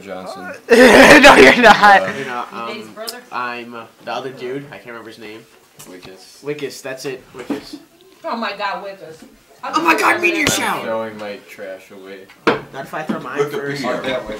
Johnson. no, you're not. Uh, You know, Dave's um. I'm uh, the other dude. I can't remember his name. Wikus. Wikus. That's it. Wikus. Oh my god, with us. Oh my God, meteor I'm throwing my trash away. Not if I throw mine With the first. beer. that way.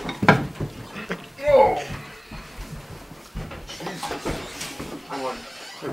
I won.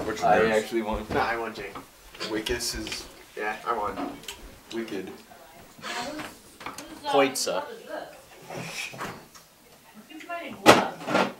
Which I nerds? actually won. No, I won, Jake. Wikus is Yeah, I won. wicked. Poitza.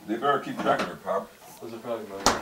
They better keep track of it, Pop. Those are probably mine.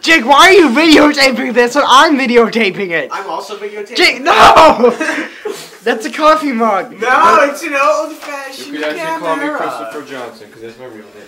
Jake, why are you videotaping this when I'm videotaping it? I'm also videotaping. Jake, no! That's a coffee mug. No, it's an old-fashioned camera. You could actually call me. Christopher Johnson, because that's my real name.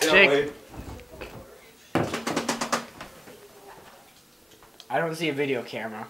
Jake. I don't see a video camera.